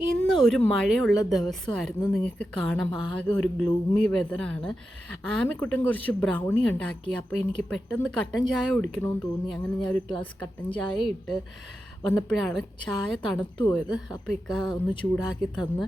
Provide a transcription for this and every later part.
ഇന്ന് ഒരു മഴയുള്ള ദിവസമായിരുന്നു. നിങ്ങൾക്ക് കാണാം. ആകെ ഒരു ഗ്ലൂമി വെതറാണ് ആമിക്കുട്ടൻ കുറച്ച് ബ്രൗണി ഉണ്ടാക്കി. അപ്പോൾ എനിക്ക് പെട്ടെന്ന് കട്ടൻ ചായ കുടിക്കണമെന്ന് തോന്നി. അങ്ങനെ ഞാൻ ഒരു ഗ്ലാസ് കട്ടൻ ചായ ഇട്ട് വന്നപ്പോഴാണ് ചായ തണുത്തു പോയത്. അപ്പോൾ ഇക്ക ഒന്ന് ചൂടാക്കി തന്ന്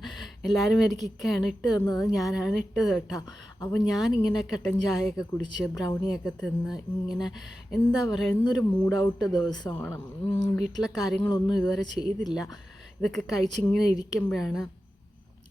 എല്ലാവരും എനിക്ക് ഇക്കയാണ് ഇട്ട് തന്നത്. ഞാനാണ് ഇട്ടത് കേട്ടോ. അപ്പോൾ ഞാനിങ്ങനെ കട്ടൻ ചായയൊക്കെ കുടിച്ച് ബ്രൗണിയൊക്കെ തിന്ന് ഇങ്ങനെ എന്താ പറയുക ഇന്നൊരു മൂഡ് ഔട്ട് ദിവസമാണ്. വീട്ടിലെ കാര്യങ്ങളൊന്നും ഇതുവരെ ചെയ്തില്ല. ഇതൊക്കെ കഴിച്ചിങ്ങനെ ഇരിക്കുമ്പോഴാണ്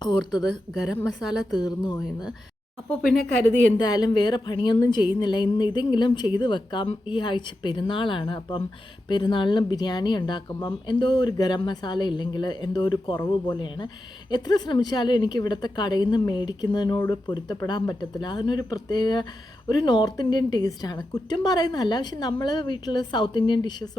ഓർത്തത് ഗരം മസാല തീർന്നു പോയെന്ന് അപ്പോൾ പിന്നെ കരുതി എന്തായാലും വേറെ പണിയൊന്നും ചെയ്യുന്നില്ല. ഇന്ന് ഇതെങ്കിലും ചെയ്തു വെക്കാം. ഈ ആഴ്ച പെരുന്നാളാണ്. അപ്പം പെരുന്നാളിന് ബിരിയാണി ഉണ്ടാക്കുമ്പം എന്തോ ഒരു ഗരം മസാല ഇല്ലെങ്കിൽ എന്തോ ഒരു കുറവ് പോലെയാണ്. എത്ര ശ്രമിച്ചാലും എനിക്ക് ഇവിടുത്തെ കടയിൽ നിന്ന് മേടിക്കുന്നതിനോട് പൊരുത്തപ്പെടാൻ പറ്റത്തില്ല. അതിനൊരു പ്രത്യേക ഒരു നോർത്ത് ഇന്ത്യൻ ടേസ്റ്റാണ്. കുറ്റം പറയുന്നതല്ല പക്ഷെ നമ്മൾ വീട്ടിൽ സൗത്ത് ഇന്ത്യൻ ഡിഷസ്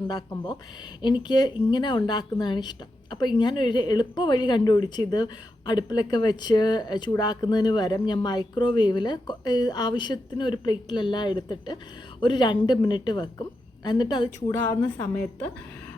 ഉണ്ടാക്കുമ്പോൾ എനിക്ക് ഇങ്ങനെ ഉണ്ടാക്കുന്നതാണ് ഇഷ്ടം. അപ്പോൾ ഞാനൊരു എളുപ്പ വഴി കണ്ടുപിടിച്ച് ഇത് അടുപ്പിലൊക്കെ വെച്ച് ചൂടാക്കുന്നതിന് പകരം ഞാൻ മൈക്രോവേവിൽ ആവശ്യത്തിന് ഒരു പ്ലേറ്റിലെല്ലാം എടുത്തിട്ട് ഒരു രണ്ട് മിനിറ്റ് വെക്കും. എന്നിട്ട് അത് ചൂടാകുന്ന സമയത്ത്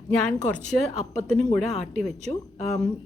ഞാൻ കുറച്ച് അപ്പത്തിനും കൂടെ ആട്ടി വെച്ചു.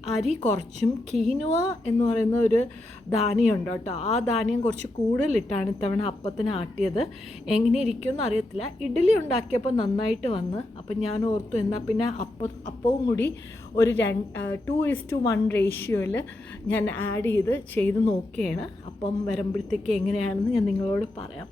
അരി കുറച്ചും കീനുവ എന്ന് പറയുന്ന ഒരു ധാന്യമുണ്ട് കേട്ടോ. ആ ധാന്യം കുറച്ച് കൂടുതലിട്ടാണ് ഇത്തവണ അപ്പത്തിന് ആട്ടിയത്. എങ്ങനെ ഇരിക്കുമെന്ന് അറിയത്തില്ല. ഇഡ്ഡലി ഉണ്ടാക്കിയപ്പോൾ നന്നായിട്ട് വന്ന്. അപ്പം ഞാൻ ഓർത്തു എന്നാൽ പിന്നെ അപ്പ അപ്പവും കൂടി ഒരു രണ്ട് ടു ഇസ് ടു വൺ റേഷ്യോയിൽ ഞാൻ ആഡ് ചെയ്ത് ചെയ്ത് നോക്കുകയാണ് അപ്പം വരുമ്പോഴത്തേക്ക് എങ്ങനെയാണെന്ന് ഞാൻ നിങ്ങളോട് പറയാം.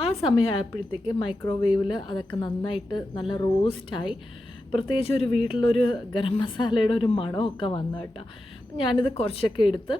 ആ സമയമായപ്പോഴത്തേക്ക് മൈക്രോവേവിൽ അതൊക്കെ നന്നായിട്ട് നല്ല റോസ്റ്റായി പ്രത്യേകിച്ച് ഒരു വീട്ടിലൊരു ഗരം മസാലയുടെ ഒരു മണമൊക്കെ വന്നു കേട്ടോ. അപ്പം ഞാനിത് കുറച്ചൊക്കെ എടുത്ത്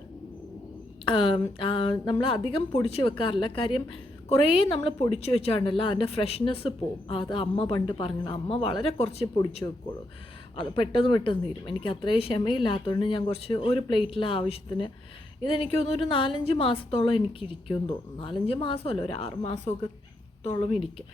നമ്മൾ അധികം പൊടിച്ച് വെക്കാറില്ല. കാര്യം കുറേ നമ്മൾ പൊടിച്ച് വെച്ചാണ്ടല്ലോ അതിന്റെ ഫ്രഷ്നെസ് പോവും. അത് അമ്മ പണ്ട് പറഞ്ഞു അമ്മ വളരെ കുറച്ച് പൊടിച്ച് വെക്കുള്ളൂ. അത് പെട്ടെന്ന് പെട്ടെന്ന് തീരും. എനിക്ക് അത്രയും ക്ഷമയില്ലാത്തതുകൊണ്ട് ഞാൻ കുറച്ച് ഒരു പ്ലേറ്റിലെ ആവശ്യത്തിന് ഇതെനിക്ക് തോന്നുന്നു ഒരു നാലഞ്ച് മാസത്തോളം എനിക്കിരിക്കുമെന്ന് തോന്നുന്നു. നാലഞ്ച് മാസമല്ല ഒരു ആറ് മാസമൊക്കെ ത്തോളം ഇരിക്കും.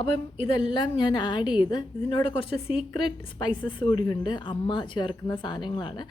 അപ്പം ഇതെല്ലാം ഞാൻ ആഡ് ചെയ്ത് ഇതിനോട് കുറച്ച് സീക്രട്ട് സ്പൈസസ് കൂടിയുണ്ട് അമ്മ ചേർക്കുന്ന സാധനങ്ങളാണ്.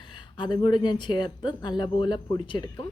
അതും കൂടി ഞാൻ ചേർത്ത് നല്ലപോലെ പൊടിച്ചെടുക്കും.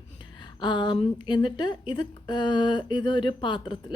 എന്നിട്ട് ഇത് ഇതൊരു പാത്രത്തിൽ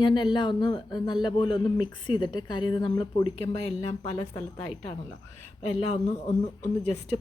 ഞാൻ എല്ലാം ഒന്ന് നല്ലപോലെ ഒന്ന് മിക്സ് ചെയ്തിട്ട് കാര്യം ഇത് നമ്മൾ പൊടിക്കുമ്പോൾ എല്ലാം പല സ്ഥലത്തായിട്ടാണല്ലോ. അപ്പോൾ എല്ലാം ഒന്ന് ഒന്ന് ഒന്ന് ജസ്റ്റ്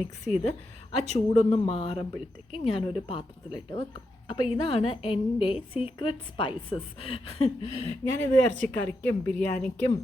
മിക്സ് ചെയ്ത് ആ ചൂടൊന്ന് മാറുമ്പോഴത്തേക്ക് ഞാനൊരു പാത്രത്തിലിട്ട് വെക്കും. അപ്പോൾ ഇതാണ് എന്റെ സീക്രട്ട് സ്പൈസസ് ഞാനിത് ഇറച്ചിക്കറിക്കും ബിരിയാണിക്കും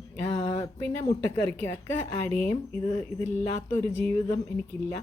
പിന്നെ മുട്ടക്കറിക്കും ഒക്കെ ആഡ് ചെയ്യും. ഇത് ഇതില്ലാത്തൊരു ജീവിതം എനിക്കില്ല.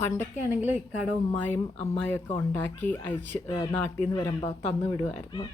പണ്ടൊക്കെ ആണെങ്കിൽ ഇക്കാടെ ഉമ്മായും അമ്മായൊക്കെ ഉണ്ടാക്കി അയച്ച് നാട്ടിൽ നിന്ന് വരുമ്പോൾ തന്നു വിടുമായിരുന്നു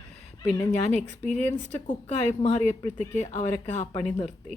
പിന്നെ ഞാൻ എക്സ്പീരിയൻസ്ഡ് കുക്കായി മാറിയപ്പോഴത്തേക്ക് അവരൊക്കെ ആ പണി നിർത്തി.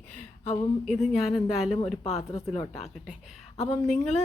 അപ്പം ഇത് ഞാൻ എന്തായാലും ഒരു പാത്രത്തിലോട്ടാക്കട്ടെ. അപ്പം നിങ്ങൾ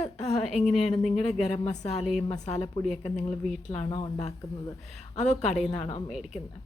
എങ്ങനെയാണ് നിങ്ങളുടെ ഗരം മസാലയും മസാലപ്പൊടിയൊക്കെ നിങ്ങൾ വീട്ടിലാണോ ഉണ്ടാക്കുന്നത്? അതോ കടയിൽ നിന്നാണോ മേടിക്കുന്നത്?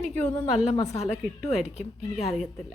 എനിക്ക് തോന്നുന്നു നല്ല മസാല കിട്ടുമായിരിക്കും. എനിക്കറിയത്തില്ല.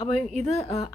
അപ്പോൾ ഇത്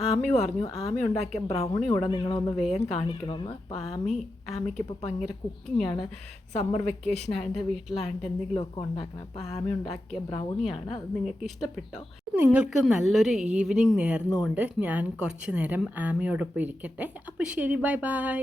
ആമി പറഞ്ഞു ആമി ഉണ്ടാക്കിയ ബ്രൗണി കൂടെ നിങ്ങളൊന്ന് വേഗം കാണിക്കണമെന്ന് അപ്പോൾ ആമി ആമിക്ക് ഇപ്പോൾ ഭയങ്കര കുക്കിംഗ് ആണ്. സമ്മർ വെക്കേഷൻ ആയതിന്റെ വീട്ടിലായിട്ട് എന്തെങ്കിലുമൊക്കെ ഉണ്ടാക്കണം. അപ്പോൾ ആമി ഉണ്ടാക്കിയ ബ്രൗണിയാണ് അത് നിങ്ങൾക്ക് ഇഷ്ടപ്പെട്ടോ? നിങ്ങൾക്ക് നല്ലൊരു ഈവനിങ് നേർന്നുകൊണ്ട് ഞാൻ കുറച്ച് നേരം ആമിയോടൊപ്പം ഇരിക്കട്ടെ. അപ്പോൾ ശരി ബൈ ബൈ